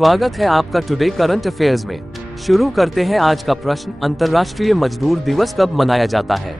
स्वागत है आपका टुडे करंट अफेयर्स में। शुरू करते हैं आज का प्रश्न, अंतर्राष्ट्रीय मजदूर दिवस कब मनाया जाता है?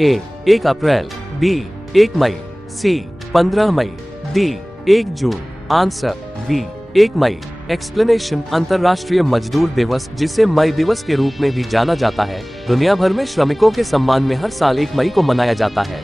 ए एक अप्रैल बी एक मई सी पंद्रह मई डी एक जून। आंसर बी एक मई। एक्सप्लेनेशन अंतर्राष्ट्रीय मजदूर दिवस, जिसे मई दिवस के रूप में भी जाना जाता है दुनिया भर में श्रमिकों के सम्मान में हर साल एक मई को मनाया जाता है।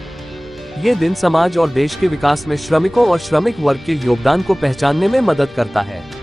ये दिन समाज और देश के विकास में श्रमिकों और श्रमिक वर्ग के योगदान को पहचानने में मदद करता है।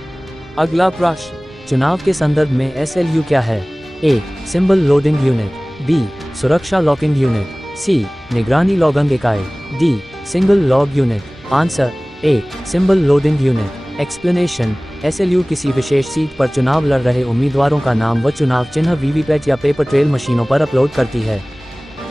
अगला प्रश्न, चुनाव के संदर्भ में एसएलयू क्या है? A symbol loading unit B सुरक्षा लॉकिंग यूनिट सी निगरानी लॉगिंग इकाई. D single log unit answer A symbol loading unit explanation SLU किसी विशेष सीट पर चुनाव लड़ रहे उम्मीदवारों का नाम व चुनाव चिन्ह वीवीपैट या पेपर ट्रेल मशीनों पर अपलोड करती है।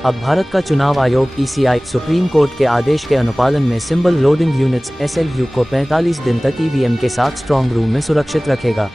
अब भारत का चुनाव आयोग ईसीआई सुप्रीम कोर्ट के आदेश के अनुपालन में सिंबल लोडिंग यूनिट्स एसएलयू को 45 दिन तक ईवीएम के साथ स्ट्रॉन्ग रूम में सुरक्षित रखेगा।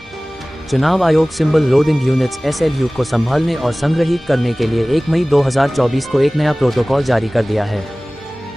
चुनाव आयोग सिंबल लोडिंग यूनिट्स एसएलयू को संभालने और संग्रहित करने के लिए 1 मई 2024 को एक नया प्रोटोकॉल जारी कर दिया है।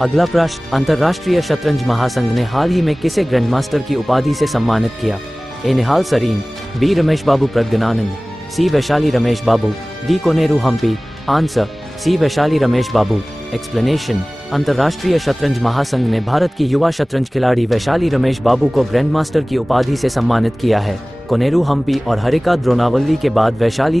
अगला प्रश्न, अंतर्राष्ट्रीय शतरंज महासंघ ने हाल ही में किसे ग्रैंडमास्टर की उपाधि से सम्मानित किया? A Nihal Sarin, B Ramesh Babu Praggnanandhaa, C Vaishali Ramesh Babu, D Koneru Humpy. Answer C Vaishali Ramesh Babu explanation अंतर्राष्ट्रीय शतरंज महासंघ ने भारत की युवा शतरंज खिलाड़ी वैशाली रमेश बाबू को ग्रैंड मास्टर की उपाधि से सम्मानित किया है। कोनेरू हम्पी और हरिका द्रोनावल्ली के बाद वैशाली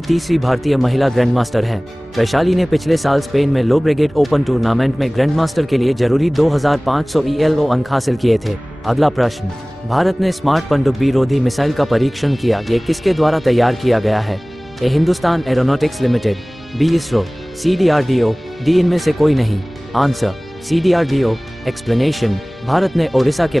तीसरी भारतीय महिला ग्रैंड मास्टर है। वैशाली ने पिछले साल स्पेन में लो ब्रिगेड ओपन टूर्नामेंट में ग्रैंड मास्टर के लिए ज़रूरी 2500 ईएलओ अंक हासिल किए थे। अगला प्रश्न, भारत ने स्मार्ट पनडुब्बी रोधी मिसाइल का परीक्षण किया, ये किसके द्वारा तैयार किया गया है? A Hindustan aeronautics limited, B ISRO. C D R D O D इनमें से कोई नहीं। Answer C D R D O explanation Bharat ने ओडिशा के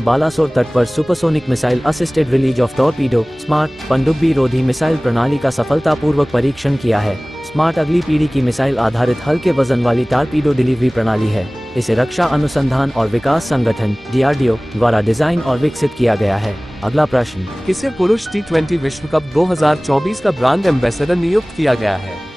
बालासोर तट पर supersonic missile assisted release of torpedo smart पनडुब्बी रोधी मिसाइल प्रणाली का सफलतापूर्वक परीक्षण किया है। स्मार्ट अगली पीढ़ी की मिसाइल आधारित हल्के वज़न वाली टारपीडो डिलीवरी प्रणाली है। इसे रक्षा अनुसंधान और विकास संगठन डीआरडीओ द्वारा डिज़ाइन और विकसित किया गया है। अगला प्रश्न, किसे पुरुष टी ट्वेंटी विश्व कप 2024 का ब्रांड एम्बेसडर नियुक्त किया गया है?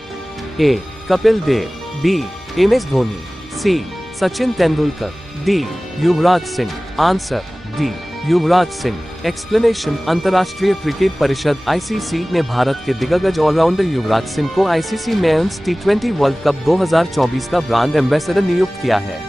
A Kapil Dev B M S Dhoni C Sachin Tendulkar D Yuvraj Singh answer D Yuvraj Singh explanation अंतर्राष्ट्रीय क्रिकेट परिषद आईसीसी ने भारत के दिग्गज ऑलराउंडर युवराज सिंह को ICC men's T twenty world cup 2024 का ब्रांड एम्बेसडर नियुक्त किया है।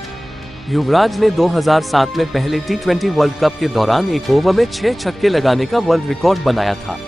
युवराज ने 2007 में पहले टी ट्वेंटी वर्ल्ड कप के दौरान एक ओवर में छह छक्के लगाने का वर्ल्ड रिकॉर्ड बनाया था।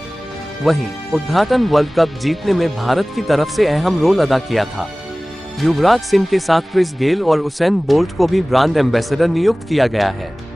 वहीं उद्घाटन वर्ल्ड कप जीतने में भारत की तरफ़ से अहम रोल अदा किया था। युवराज सिंह के साथ क्रिस गेल और उसेन बोल्ट को भी ब्रांड एम्बेसडर नियुक्त किया गया है।